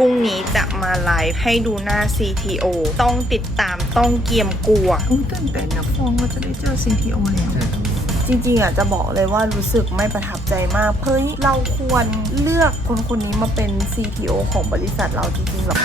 พรุ่งนี้จะมาไลฟ์ให้ดูหน้า CTO ต้องติดตามต้องเกียมกลัวอุ้ยตื่นเต้นนะฟองว่าจะได้เจอ CTO แล้วใช่ครับจริงๆอะจะบอกเลยว่ารู้สึกไม่ประทับใจมาก เฮ้ย เราควรเลือกคนคนนี้มาเป็น CTO ของบริษัทเราจริงๆหรอ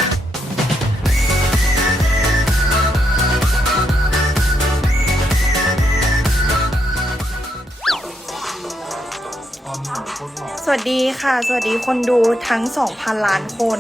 วัสดีค่ะ สวัสดีคนดูทั้ง 2,000 ล้านคน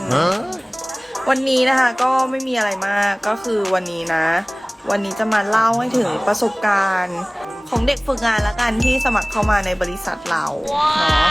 วันนี้นะคะก็ไม่มีอะไรมากก็คือวันนี้นะ วันนี้จะมาเล่าให้ถึงประสบการณ์ ของเด็กฝึกงานละกันที่สมัครเข้ามาในบริษัทเราเนาะ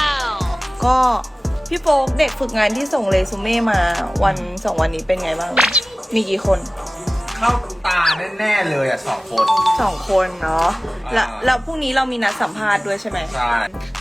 ก็พี่โฟกเด็กฝึกงานที่ส่งเรซูเม่มาวันสองวันนี้เป็นไงบ้าง มีกี่คน เข้าตาแน่ๆเลยอะสองคน สองคนเนาะแล้วอ่า แล้วพรุ่งนี้เรามีนัดสัมภาษณ์ด้วยใช่ไหมใช่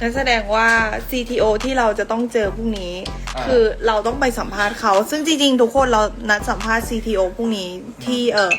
นั่นแสดงว่า CTO ที่เราจะต้องเจอพรุ่งนี้ อ่า คือเราต้องไปสัมภาษณ์เขา ซึ่งจริงๆ ทุกคนเรานัดสัมภาษณ์ CTO พรุ่งนี้ที่เออ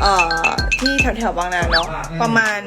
เอ่อที่แถวๆบางนาเนาะประมาณ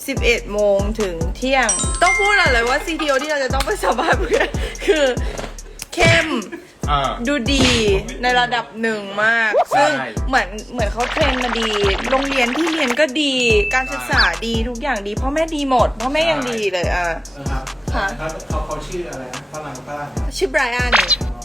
11 โมงถึงเที่ยง ต้องพูดอะไรว่า CTO ที่เราจะต้องไปสัมภาษณ์เพื่อนคือเข้ม อ่า ดูดีในระดับหนึ่งมาก ซึ่งใช่ เหมือนเหมือนเขาเทรนมาดี โรงเรียนที่เรียนก็ดี การศึกษาดีทุกอย่างดี พ่อแม่ดีหมด พ่อแม่ยังดีเลยอะ นะครับค่ะเขาเขาเขาชื่ออะไรนะฝรั่งฝรั่งชื่อไบรอัน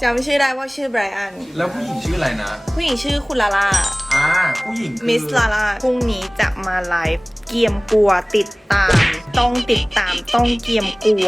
จำชื่อได้ว่าชื่อไบรอัน แล้วผู้หญิงชื่ออะไรนะ ผู้หญิงชื่อคุณลาล่า อ่า ผู้หญิงคือมิสลาล่าพรุ่งนี้จะมาไลฟ์เกียมกลัวติดตาม ต้องติดตามต้องเกียมกลัว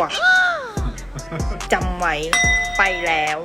จำไว้ไปแล้ว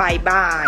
บายบาย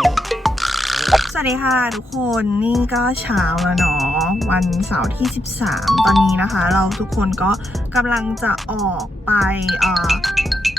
สวัสดีค่ะทุกคนนี่ก็เช้าแล้วเนาะวันเสาร์ที่ 13 ตอนนี้นะคะ เราทุกคนก็กำลังจะออกไปเอ่อ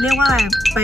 เรียกว่าอะไรไป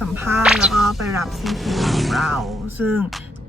สัมภาษณ์แล้วก็ไปรับซีพีของเรา ซึ่ง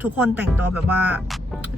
ทุกคนแต่งตัวแบบว่า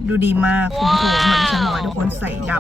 ดูดีมากคุมโถเหมือนฉันเลยทุกคนใส่ด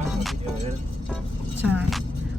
ำใช่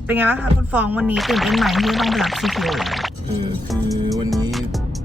เป็นไงบ้างคะคุณฟองวันนี้ตื่นเต้นไหมที่ต้องไปรับซีพีแล้วเออคือวันนี้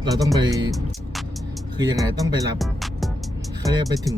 เราต้องไป คือยังไงต้องไปรับเขาเรียกไปถึง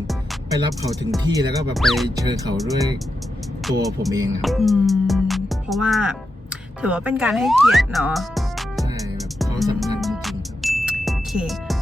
ไปรับเขาถึงที่แล้วก็แบบไปเชิญเขาด้วยตัวผมเองอะครับอืมเพราะว่า ถือว่าเป็นการให้เกียรติเนาะใช่แบบเขาสำคัญจริงๆครับโอเค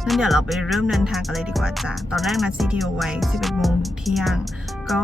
งั้นเดี๋ยวเราไปเริ่มเดินทางกันเลยดีกว่าจ้ะตอนแรกนัด CTO ไว้ 11โมงถึงเที่ยง ก็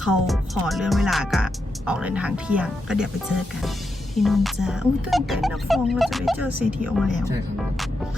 เขาขอเลื่อนเวลากะออกเดินทางเที่ยง ก็เดี๋ยวไปเจอกัน ที่นู่นจ้าอุ้ยตื่นเต้นนะฟองเราจะได้เจอ CTO แล้วใช่ครับ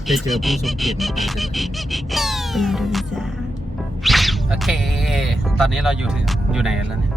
ได้เจอผู้ทรงเกียรติในการเดินทางไปรอดูดีจ้าโอเค ตอนนี้เราอยู่ถึงอยู่ไหนแล้วเนี่ย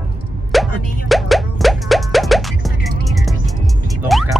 ตอนนี้อยู่แถวโรงกาโลกา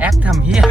แอคทำเฮีย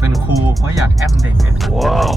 เป็นครูเพราะอยากแอมเด็กเนี่ยว้าว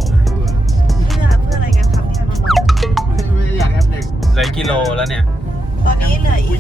เพื่อเพื่ออะไรกันครับเนี่ยน้องๆไม่อยากแอปเด็กเหลยกิโลแล้วเนี่ย ตอนนี้เหลืออีก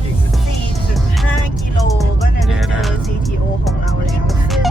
4.5 กิโลก็จะได้เจอ CTO ของเราแล้วซึ่ง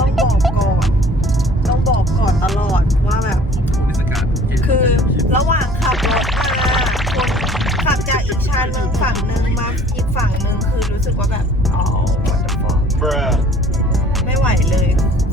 ต้องบอกก่อน ต้องบอกก่อนตลอดว่าแบบคือระหว่างขับรถมาคนขับจากอีกชานเมืองฝั่งหนึ่งมาอีกฝั่งหนึ่งคือรู้สึกว่าแบบ อ๋อ what the fuck ไม่ไหวเลย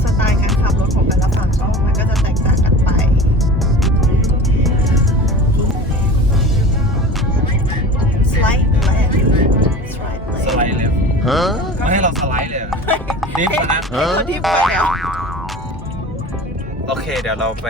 สไตล์การขับรถของแต่ละฝั่งก็มันก็จะแตกต่างกันไป slight left slight สไลด์เลยไม่ให้เราสไลด์เลยดิฟนะคนที่ไปอะโอเคเดี๋ยวเราไป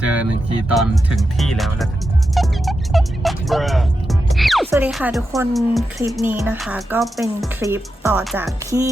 เจอหนึ่งทีตอนถึงที่แล้วแล้วกันสวัสดีค่ะทุกคนคลิปนี้นะคะ ก็เป็นคลิปต่อจากที่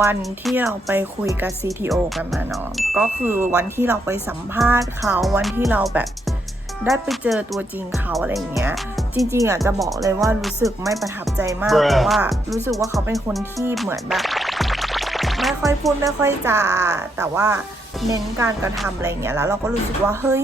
วันที่เราไปคุยกับ CTO กันมาเนาะก็คือวันที่เราไปสัมภาษณ์เขาวันที่เราแบบได้ไปเจอตัวจริงเขาอะไรอย่างเงี้ย จริงๆอะจะบอกเลยว่ารู้สึกไม่ประทับใจมาก เพราะว่ารู้สึกว่าเขาเป็นคนที่เหมือนแบบไม่ค่อยพูดไม่ค่อยจาแต่ว่าเน้นการกระทำอะไรอย่างเงี้ยแล้วเราก็รู้สึกว่าเฮ้ย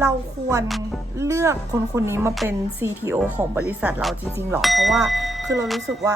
เราควรเลือกคนคนนี้มาเป็น CTO ของบริษัทเราจริงๆหรอ เพราะว่าคือเรารู้สึกว่า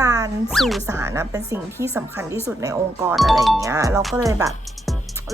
การสื่อสารนะเป็นสิ่งที่สำคัญที่สุดในองค์กรอะไรอย่างเงี้ยเราก็เลยแบบ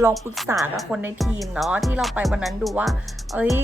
ลองปรึกษากับคนในทีมเนาะที่เราไปวันนั้นดูว่า เอ้ย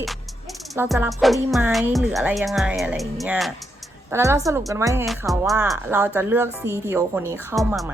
เราจะรับเขาดีไหมหรืออะไรยังไงอะไรอย่างเงี้ยตอนนั้นเราสรุปกันว่ายังไงคะว่าเราจะเลือก CTO คนนี้เข้ามาไหม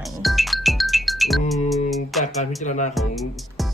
อืมจากการพิจารณาของ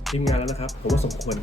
ทีมงานแล้วนะครับ ผมว่าสมควร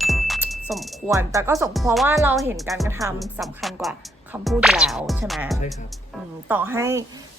สสมควรแต่ก็สมเพราะว่าเราเห็นการกระทำสำคัญกว่า คำพูดอยู่แล้วใช่ไหมใช่ครับอืมต่อให้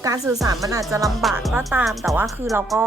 การสื่อสารมันอาจจะลำบากก็ตาม แต่ว่าคือเราก็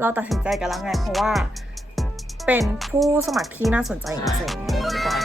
เราตัดสินใจกันแล้วไง เพราะว่าเป็นผู้สมัครที่น่าสนใจจริงๆดีกว่า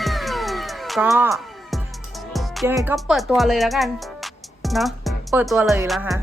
ก็ยังไงก็เปิดตัวเลยแล้วกัน เนาะเปิดตัวเลยแล้วค่ะ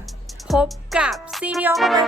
พบกับซีเดียของเรา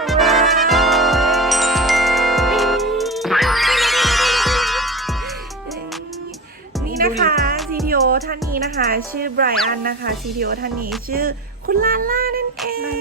ท่านนี้นะคะ ชื่อไบรอันนะคะ CTO ท่านนี้ชื่อคุณลาล่านั่นเอง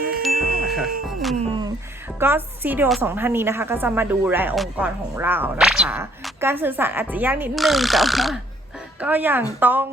นะคะอืมก็ CTO สองท่านนี้นะคะ ก็จะมาดูแลองค์กรของเรานะคะ การสื่อสารอาจจะยากนิดนึงแต่ว่าก็ยังต้อง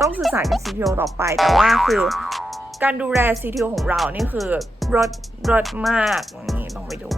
ต้องสื่อสารกับ CTO ต่อไป แต่ว่าคือการดูแล CTO ของเรานี่คือรถรถมากนี่ต้องไปดู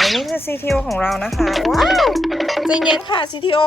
อันนี้คือ CTO ของเรานะคะ ว้าวใจเย็นค่ะ CTO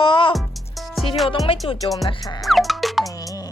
CTO ต้องไม่จู่โจมนะคะ นี่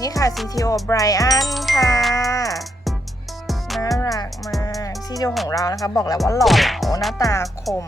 นี่ค่ะ CTO Brian ค่ะ น่ารักมาก CTO ของเรานะคะ บอกแล้วว่าหล่อเหลาหน้าตาคม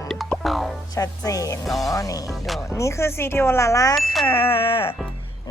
ชัดเจนเนาะนี่ดูนี่คือ CTO ลาล่าค่ะ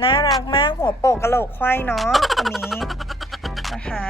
น่ารักมากหัวโปกกระโหลกไขว้เนาะคนนี้นะคะ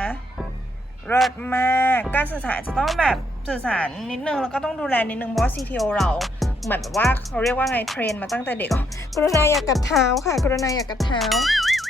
เลิศมาก การสื่อสารจะต้องแบบสื่อสารนิดนึง แล้วก็ต้องดูแลนิดนึง เพราะว่า CTO เรา เหมือนแบบว่าเขาเรียกว่าไงเทรนมาตั้งแต่เด็กอ๋อกรุณาอย่ากัดเท้าค่ะ กรุณาอย่ากัดเท้า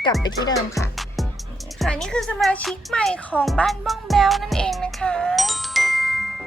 กลับไปที่เดิมค่ะ ค่ะนี่คือสมาชิกใหม่ของบ้านบ้องแบลนั่นเองนะคะ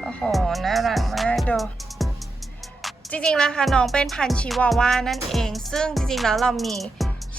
โอ้โห น่ารักมากดูจริงๆแล้วค่ะน้องเป็นพันชิวาว่านั่นเอง ซึ่งจริงๆแล้วเรามี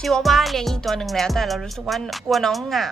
ชิวาว่าเลี้ยงอีกตัวหนึ่งแล้ว แต่เรารู้สึกว่ากลัวน้องเหงา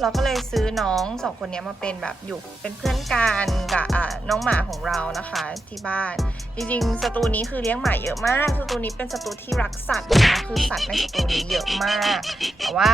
เราก็เลยซื้อน้องสองคนเนี้ยมาเป็นแบบอยู่เป็นเพื่อนกันกับอ่าน้องหมาของเรานะคะ ที่บ้าน จริงๆสตูนี้คือเลี้ยงหมาเยอะมากสตูนี้เป็นสตูที่รักสัตว์นะคะคือสัตว์ในสตูนี้เยอะมาก แต่ว่า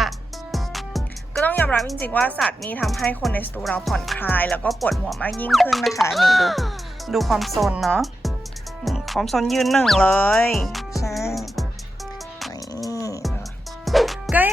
ก็ต้องยอมรับจริงๆว่าสัตว์นี้ทำให้คนในสตูเราผ่อนคลาย แล้วก็ปวดหัวมากยิ่งขึ้นนะคะนี่ดูดูความโซนเนาะนี่ความโซนยืนหนึ่งเลย ใช่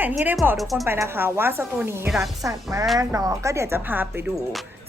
อย่างที่ได้บอกทุกคนไปนะคะว่าสตูนี้รักสัตว์มากเนาะก็เดี๋ยวจะพาไปดู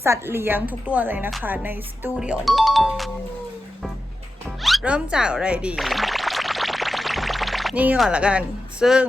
สัตว์เลี้ยงทุกตัวเลยนะคะ ในสตูดิโอนี้เริ่มจากอะไรดี นี่ก่อนละกัน ซึ่ง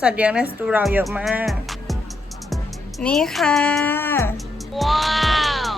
สัตว์เลี้ยงในสตูเราเยอะมาก นี่ค่ะ ว้าว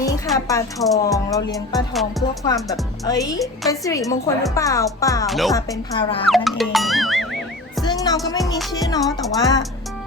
นี่ค่ะปลาทองเราเลี้ยงปลาทองเพื่อความแบบ เอ้ย เป็นสิริมงคลหรือเปล่าเปล่าค่ะเป็นภาระนั่นเองซึ่ง น้องก็ไม่มีชื่อเนาะแต่ว่า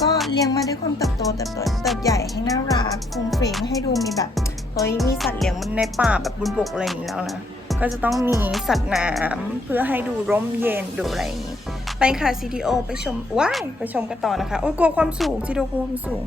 ก็เลี้ยงมาด้วยความเติบโตเติบโตเติบใหญ่ให้น่ารักฟุ้งฟริ้งให้ดูมีแบบเฮ้ยมีสัตว์เลี้ยงมันในป่าแบบบนบกอะไรอย่างนี้แล้วนะก็จะต้องมีสัตว์น้ำเพื่อให้ดูร่มเย็นดูอะไรอย่างนี้ไปค่ะ CTO ไปชมว้ายไปชมกันต่อนะคะโอ้ยกลัวความสูง CTO กลัวความสูง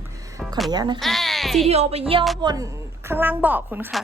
ขออนุญาตนะคะ CTO ไปเยี่ยวบนข้างล่างเบอกคุณค่ะ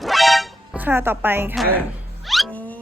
ค่ะต่อไปค่ะนี่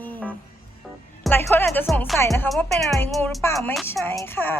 หลายคนอาจจะสงสัยนะคะ ว่าเป็นอะไรงูหรือเปล่าไม่ใช่ค่ะ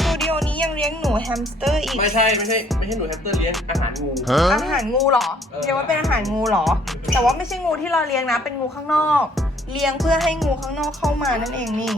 สตูดิโอนี้ยังเลี้ยงหนูแฮมสเตอร์อีก ไม่ใช่ไม่ใช่ไม่ใช่หนูแฮมสเตอร์เลี้ยงอาหารงู อาหารงูเหรอเออ เรียกว่าเป็นอาหารงูเหรอ แต่ว่าไม่ใช่งูที่เราเลี้ยงนะ เป็นงูข้างนอก เลี้ยงเพื่อให้งูข้างนอกเข้ามานั่นเองนี่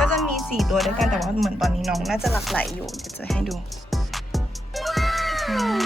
ก็จะมีสี่ตัวด้วยกันแต่ว่าเหมือนตอนนี้น้องน่าจะหลักไหลอยู่เดี๋ยวจะให้ดูอืม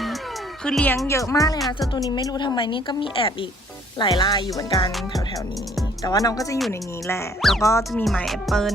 คือเลี้ยงเยอะมากเลยนะเจ้าตัวนี้ไม่รู้ทำไมนี่ก็มีแอบอีกหลายลายอยู่เหมือนกันแถวๆนี้ แต่ว่าน้องก็จะอยู่ในนี้แหละ แล้วก็จะมีไม้แอปเปิล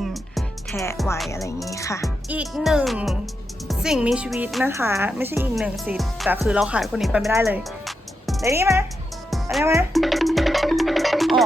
แทะไว้อะไรอย่างนี้ค่ะ อีกหนึ่งสิ่งมีชีวิตนะคะ ไม่ใช่อีกหนึ่งสิแต่คือเราขาดคนนี้ไปไม่ได้เลยเดนี่มาอะไรมาอ๋อ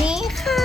นี่ค่ะ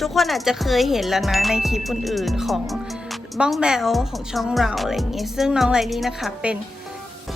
ทุกคนอาจจะเคยเห็นแล้วนะในคลิปคนอื่นของบ้องแบลของช่องเราอะไรอย่างงี้ ซึ่งน้องไลลี่นะคะเป็น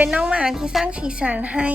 เป็นน้องหมาที่สร้างสีสันให้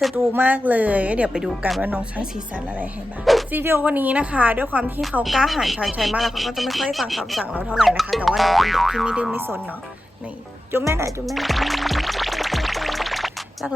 สตูมากเลย เดี๋ยวไปดูกันว่าน้องสร้างสีสันอะไรให้บ้างซีเดียวคนนี้นะคะ ด้วยความที่เขากล้าหาญชาญชัยมากแล้วเขาก็จะไม่ค่อยฟังคำสั่งเราเท่าไหร่นะคะ แต่ว่าน้องเป็นเด็กที่ไม่ดื้อไม่สนเนาะนี่จุ๊บแม่หน่อยจุ๊บแม่หน่อย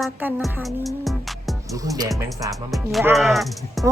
รักๆกันนะคะนี่ดูเพิ่งแดงแมงสาบมาไม่ว้า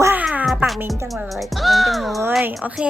ว้าปากเหมิงจังเลยปากเหมิงจังเลยโอเค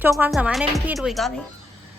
โชว์ความสามารถให้พี่ๆดูอีกรอบนี้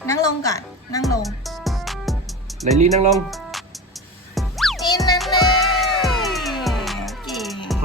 นั่งลงก่อนนั่งลงไลลี่นั่งลง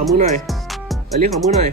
อมือหน่อยไลลี่ขอมือหน่อย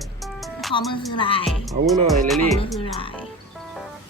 ขอมือคืออะไรขอมือหน่อยไลขอลี่มือคืออะไร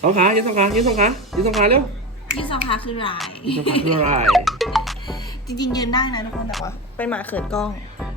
สองขายืนสองขายืนสองขายืนสองขาเร็วยืดสองขาคืออะไรยืนสองขาคืออะไรจริงๆยืนได้นะทุกคนแต่ว่าเป็นหมาเขินกล้อง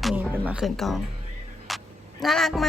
นี่เป็นหมาเขินกล้องน่ารักไหม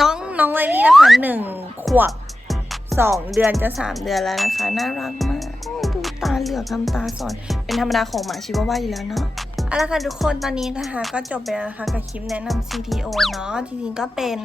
น้องน้องไลลี่นะคะหนึ่งขวบสองเดือนจะสามเดือนแล้วนะคะ น่ารักมากโอ้ยดูตาเหลือกทำตาสอน เป็นธรรมดาของหมาชิวาว่าอยู่แล้วเนาะ เอาละค่ะทุกคนตอนนี้นะคะ ก็จบไปแล้วนะคะกับคลิปแนะนำ CTO เนาะจริงๆก็เป็น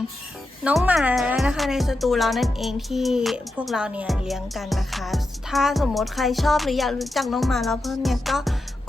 น้องหมานะคะในสตูเรานั่นเองที่พวกเราเนี่ยเลี้ยงกันนะคะ ถ้าสมมติใครชอบหรืออยากรู้จักน้องหมาเราเพิ่มเนี่ยก็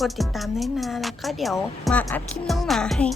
กดติดตามด้วยนะแล้วก็เดี๋ยวมาอัพคลิปน้องหมาให้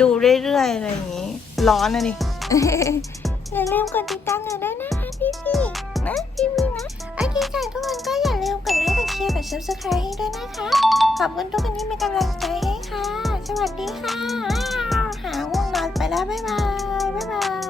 ดูเรื่อยๆอะไรอย่างนี้ ร้อนนะดิอย่าลืมกดติดตามหนูด้วยนะคะพี่พี่ๆนะพี่พี่ๆนะโอเคค่ะทุกคนก็อย่าลืมกดไลค์ กดแชร์กด subscribe ให้ด้วยนะคะ ขอบคุณทุกคนที่เป็นกำลังใจให้ค่ะ สวัสดีค่ะ หาห่วงนอนไปแล้ว บ๊ายบาย บ๊ายบาย